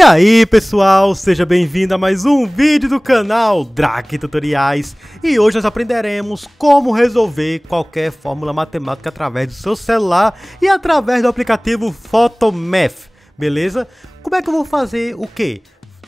E aí pessoal, seja bem-vindo a mais um vídeo do canal Drake Tutoriais E hoje nós aprenderemos como resolver qualquer fórmula matemática através do seu celular e através do aplicativo Photomath, beleza? Como é que eu vou fazer o quê?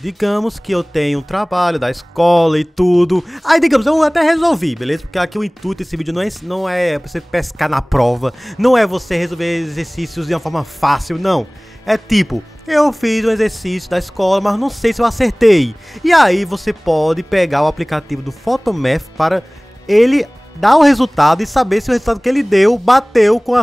Digamos que eu tenho um trabalho da escola e tudo. Aí, digamos, eu até resolvi, beleza? Porque aqui o intuito desse vídeo não é, não é você pescar na prova, não é você resolver exercícios de uma forma fácil, não. É tipo, eu fiz um exercício da escola, mas não sei se eu acertei. E aí você pode pegar o aplicativo do Photomath para ele dar o resultado e saber se o resultado que ele deu bateu com a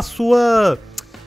sua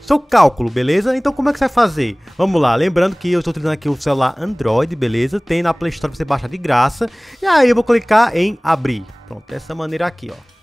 seu cálculo, beleza? Então como é que você vai fazer? Vamos lá, lembrando que eu estou utilizando aqui o celular Android, beleza? Tem na Play Store para você baixar de graça. E aí eu vou clicar em abrir. Pronto, dessa maneira aqui, ó.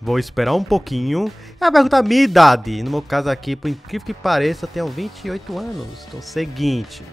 Vou esperar um pouquinho. E vai perguntar a minha idade. No meu caso aqui, por incrível que pareça, eu tenho 28 anos. Então, seguinte.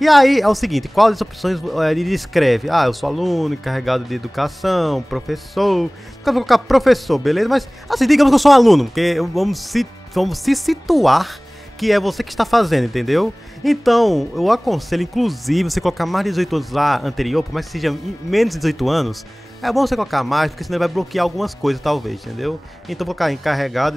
E aí é o seguinte, quais as opções ele descreve? Ah, eu sou aluno, encarregado de educação, professor. Eu vou colocar professor, beleza? Mas assim, digamos que eu sou aluno, porque vamos se, vamos se situar que é você que está fazendo, entendeu? Então, eu aconselho, inclusive, você colocar mais de 18 anos lá anterior, por mais que seja menos de 18 anos, é bom você colocar mais, porque senão vai bloquear algumas coisas, talvez, entendeu? Então vou colocar encarregado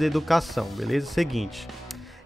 de educação, beleza? Seguinte.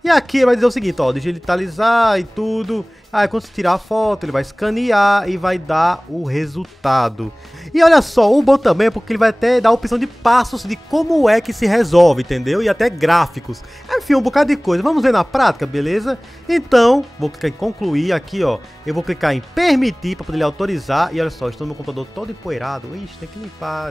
E aqui vai dizer o seguinte, ó, digitalizar e tudo. Aí quando você tirar a foto, ele vai escanear e vai dar o resultado. E olha só, o bom também é porque ele vai até dar a opção de passos de como é que se resolve, entendeu? E até gráficos. Enfim, um bocado de coisa. Vamos ver na prática, beleza? Então, vou clicar em concluir aqui, ó. Eu vou clicar em permitir para poder autorizar. E olha só, estou no meu computador todo empoeirado. Ixi, tem que limpar,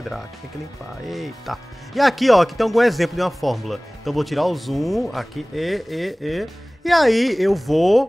Drac, tem que limpar. Eita. E aqui, ó, aqui tem algum exemplo de uma fórmula. Então vou tirar o zoom aqui, e, e, e. E aí eu vou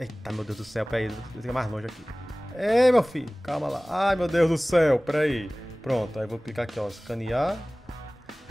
Eita, meu Deus do céu, peraí, eu mais longe aqui. Ei, meu filho, calma lá. Ai, meu Deus do céu, peraí. Pronto, aí vou clicar aqui, ó, escanear.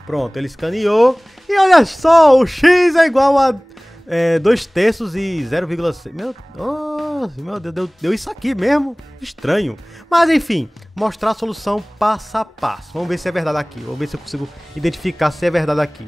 Pronto, ele escaneou. E olha só, o X é igual a 2 é, terços e 0,6. Meu, oh, meu Deus, deu, deu isso aqui mesmo. Estranho. Mas enfim, mostrar a solução passo a passo. Vamos ver se é verdade aqui. Vamos ver se eu consigo identificar se é verdade aqui.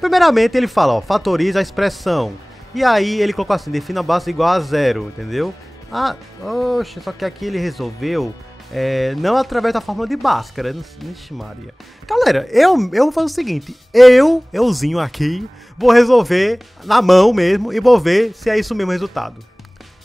Primeiramente, ele fala, ó, fatoriza a expressão e aí ele colocou assim, defina a base igual a zero, entendeu? Ah, oxe, só que aqui ele resolveu é, não através da fórmula de Bhaskara. Ixi Maria. Galera, eu, eu vou fazer o seguinte, eu, euzinho aqui, vou resolver na mão mesmo e vou ver se é isso mesmo o resultado.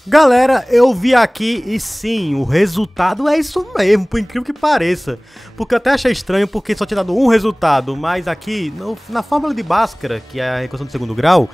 Galera, eu vi aqui e sim, o resultado é isso mesmo, por incrível que pareça. Porque eu até achei estranho porque só tinha dado um resultado, mas aqui, no, na fórmula de Bhaskara, que é a equação de segundo grau,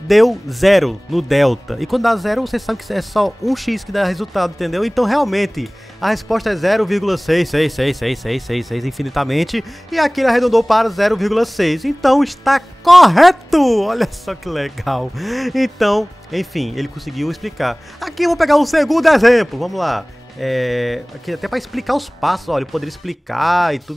deu zero no delta. E quando dá zero, você sabe que é só um x que dá resultado, entendeu? Então, realmente, a resposta é 0,6666666 infinitamente. E aqui ele arredondou para 0,6. Então, está correto! Olha só que legal. Então, enfim, ele conseguiu explicar. Aqui eu vou pegar um segundo exemplo. Vamos lá. É, até para explicar os passos, olha, eu poderia explicar e tudo,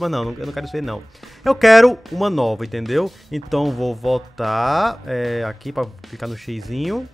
mas não, eu não quero isso aí não. Eu quero uma nova, entendeu? Então vou voltar é, aqui para clicar no xizinho.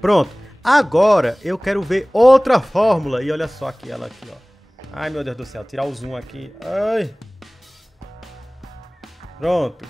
Pronto. Agora eu quero ver outra fórmula. E olha só aqui, ela aqui, ó. Ai, meu Deus do céu, tirar o zoom aqui. Ai. Pronto.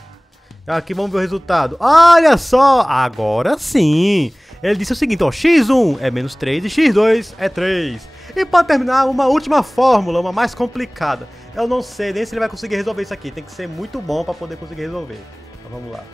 Aqui vamos ver o resultado. Olha só, agora sim. Ele disse o seguinte, ó, x1 é menos 3 e x2 é 3. E para terminar, uma última fórmula, uma mais complicada. Eu não sei nem se ele vai conseguir resolver isso aqui. Tem que ser muito bom para poder conseguir resolver. Então vamos lá.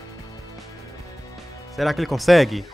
Será que ele consegue?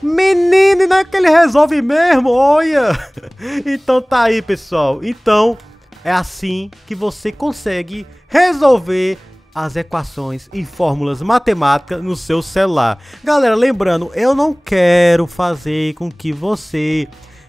Menino, não é que ele resolve mesmo? Olha! Então tá aí, pessoal. Então, é assim que você consegue resolver as equações e fórmulas matemáticas no seu celular. Galera, lembrando, eu não quero fazer com que você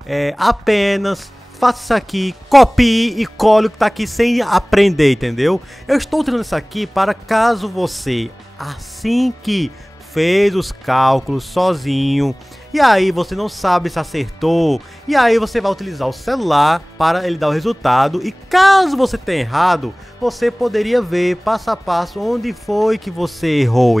é, apenas faça isso aqui, copie e cole o que está aqui sem aprender, entendeu? Eu estou tirando isso aqui para caso você, assim que fez os cálculos sozinho, e aí você não sabe se acertou, e aí você vai utilizar o celular para ele dar o resultado, e caso você tenha errado, você poderia ver passo a passo onde foi que você errou,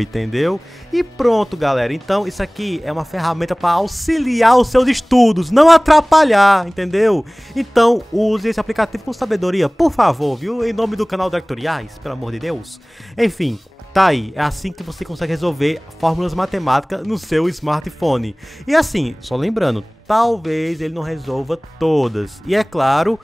entendeu? E pronto, galera. Então, isso aqui é uma ferramenta para auxiliar os seus estudos, não atrapalhar, entendeu? Então, use esse aplicativo com sabedoria, por favor, viu? Em nome do canal Directoriais, pelo amor de Deus. Enfim, Tá aí, é assim que você consegue resolver fórmulas matemáticas no seu smartphone. E assim, só lembrando, talvez ele não resolva todas. E é claro,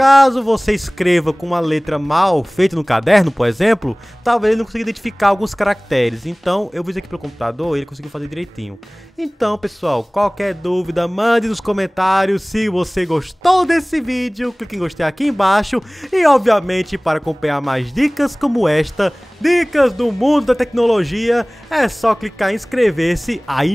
Caso você escreva com uma letra mal feita no caderno, por exemplo, talvez ele não consiga identificar alguns caracteres. Então, eu fiz aqui pelo computador e ele conseguiu fazer direitinho. Então, pessoal, qualquer dúvida, mande nos comentários. Se você gostou desse vídeo, clique em gostei aqui embaixo. E, obviamente, para acompanhar mais dicas como esta, dicas do mundo da tecnologia, é só clicar em inscrever-se aí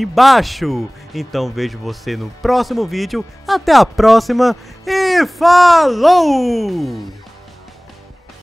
embaixo. Então, vejo você no próximo vídeo. Até a próxima e falou!